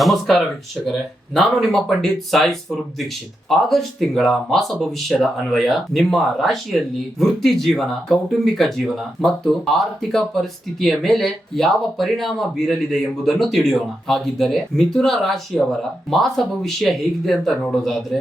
ನಮಸ್ಕಾರ ವೀಕ್ಷಕರೇ. ನಾನು ನಿಮ್ಮ ಪಂಡಿತ್ ಸಾಯಿ ಸ್ವರೂಪ್ ದೀಕ್ಷಿತ್. ಆಗಸ್ಟ್ ತಿಂಗಳ ಮಾಸ ಭವಿಷ್ಯದ ಅನ್ವಯ, ನಿಮ್ಮ ರಾಶಿಯಲ್ಲಿ ವೃತ್ತಿ ಜೀವನ, ಕೌಟುಂಬಿಕ ಜೀವನ ಮತ್ತು ಆರ್ಥಿಕ ಪರಿಸ್ಥಿತಿಯ ಮೇಲೆ ಯಾವ ಪರಿಣಾಮ ಬೀರಲಿದೆ ಎಂಬುದನ್ನು ತಿಳಿಯೋಣ. ಹಾಗಿದ್ದರೆ ಮಿಥುನ ರಾಶಿಯವರ ಮಾಸ ಭವಿಷ್ಯ ಹೇಗಿದೆ ಅಂತ ನೋಡೋದಾದ್ರೆ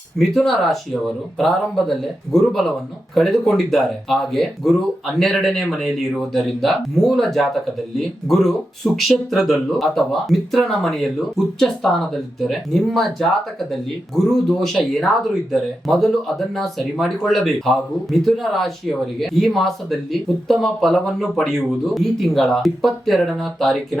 ಮಿಥುನ ರಾಶಿಯವರು ಪ್ರಾರಂಭದಲ್ಲೇ ಗುರುಬಲವನ್ನು ಕಳೆದುಕೊಂಡಿದ್ದಾರೆ. ಹಾಗೆ ಗುರು ಹನ್ನೆರಡನೇ ಮನೆಯಲ್ಲಿ ಇರುವುದರಿಂದ ಮೂಲ ಜಾತಕದಲ್ಲಿ ಗುರು ಸುಕ್ಷೇತ್ರದಲ್ಲೂ ಅಥವಾ ಮಿತ್ರನ ಮನೆಯಲ್ಲೂ ಉಚ್ಚ ಸ್ಥಾನದಲ್ಲಿದ್ದರೆ ನಿಮ್ಮ ಜಾತಕದಲ್ಲಿ ಗುರು ದೋಷ ಏನಾದರೂ ಇದ್ದರೆ ಮೊದಲು ಅದನ್ನ ಸರಿ ಮಾಡಿಕೊಳ್ಳಬೇಕು. ಹಾಗೂ ಮಿಥುನ ರಾಶಿಯವರಿಗೆ ಈ ಮಾಸದಲ್ಲಿ ಉತ್ತಮ ಫಲವನ್ನು ಪಡೆಯುವುದು ಈ ತಿಂಗಳ ಇಪ್ಪತ್ತೆರಡನ ತಾರೀಕಿನ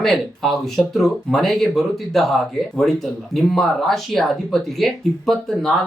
ಮೇಲೆ. ಹಾಗೂ ಶತ್ರು ಮನೆಗೆ ಬರುತ್ತಿದ್ದ ಹಾಗೆ ಒಳಿತಲ್ಲ. ನಿಮ್ಮ ರಾಶಿಯ ಅಧಿಪತಿಗೆ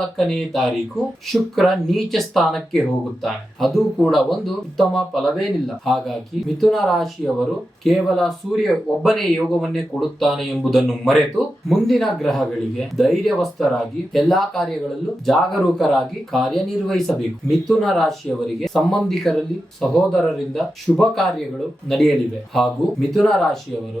ಇಪ್ಪತ್ನಾಲ್ಕನೇ ತಾರೀಕು ಶುಕ್ರ ನೀಚ ಸ್ಥಾನಕ್ಕೆ ಹೋಗುತ್ತಾನೆ. ಅದು ಕೂಡ ಒಂದು ಉತ್ತಮ ಫಲವೇನಿಲ್ಲ. ಹಾಗಾಗಿ ಮಿಥುನ ರಾಶಿಯವರು ಕೇವಲ ಸೂರ್ಯ ಒಬ್ಬನೇ ಯೋಗವನ್ನೇ ಕೊಡುತ್ತಾನೆ ಎಂಬುದನ್ನು ಮರೆತು ಮುಂದಿನ ಗ್ರಹಗಳಿಗೆ ಧೈರ್ಯವಸ್ಥರಾಗಿ ಎಲ್ಲಾ ಕಾರ್ಯಗಳಲ್ಲೂ ಜಾಗರೂಕರಾಗಿ ಕಾರ್ಯನಿರ್ವಹಿಸಬೇಕು. ಮಿಥುನ ರಾಶಿಯವರಿಗೆ ಸಂಬಂಧಿಕರಲ್ಲಿ ಸಹೋದರರಿಂದ ಶುಭ ಕಾರ್ಯಗಳು ನಡೆಯಲಿವೆ. ಹಾಗೂ ಮಿಥುನ ರಾಶಿಯವರು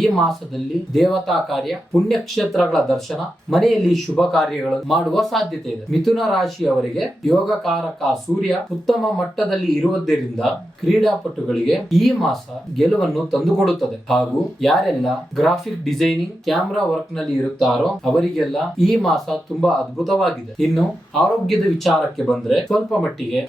ಈ ಮಾಸದಲ್ಲಿ ದೇವತಾ ಕಾರ್ಯ, ಪುಣ್ಯಕ್ಷೇತ್ರಗಳ ದರ್ಶನ, ಮನೆಯಲ್ಲಿ ಶುಭ ಕಾರ್ಯಗಳು ಮಾಡುವ ಸಾಧ್ಯತೆ ಇದೆ. ಮಿಥುನ ರಾಶಿಯವರಿಗೆ ಯೋಗಕಾರಕ ಸೂರ್ಯ ಉತ್ತಮ ಮಟ್ಟದಲ್ಲಿ ಇರುವುದರಿಂದ ಕ್ರೀಡಾಪಟುಗಳಿಗೆ ಈ ಮಾಸ ಗೆಲುವನ್ನು ತಂದುಕೊಡುತ್ತದೆ. ಹಾಗೂ ಯಾರೆಲ್ಲ ಗ್ರಾಫಿಕ್ ಡಿಸೈನಿಂಗ್, ಕ್ಯಾಮ್ರಾ ವರ್ಕ್ನಲ್ಲಿ ಇರುತ್ತಾರೋ ಅವರಿಗೆಲ್ಲ ಈ ಮಾಸ ತುಂಬಾ ಅದ್ಭುತವಾಗಿದೆ. ಇನ್ನು ಆರೋಗ್ಯದ ವಿಚಾರಕ್ಕೆ ಬಂದ್ರೆ ಸ್ವಲ್ಪ ಮಟ್ಟಿಗೆ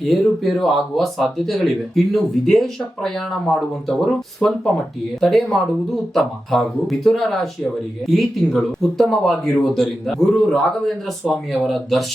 ಏರುಪೇರು ಆಗುವ ಸಾಧ್ಯತೆಗಳಿವೆ. ಇನ್ನು ವಿದೇಶ ಪ್ರಯಾಣ ಮಾಡುವಂತವರು ಸ್ವಲ್ಪ ಮಟ್ಟಿಗೆ ತಡೆ ಮಾಡುವುದು ಉತ್ತಮ. ಹಾಗೂ ಮಿಥುನ ರಾಶಿಯವರಿಗೆ ಈ ತಿಂಗಳು ಉತ್ತಮವಾಗಿರುವುದರಿಂದ ಗುರು ರಾಘವೇಂದ್ರ ಸ್ವಾಮಿ ಅವರ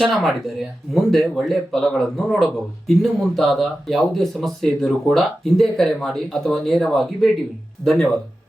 ದರ್ಶನ ಮಾಡಿದರೆ ಮುಂದೆ ಒಳ್ಳೆ ಫಲಗಳನ್ನು ನೋಡಬಹುದು. ಇನ್ನು ಮುಂತಾದ ಯಾವುದೇ ಸಮಸ್ಯೆ ಇದ್ದರೂ ಕೂಡ ಹಿಂದೆ ಕರೆ ಮಾಡಿ ಅಥವಾ ನೇರವಾಗಿ ಭೇಟಿ ಧನ್ಯವಾದ.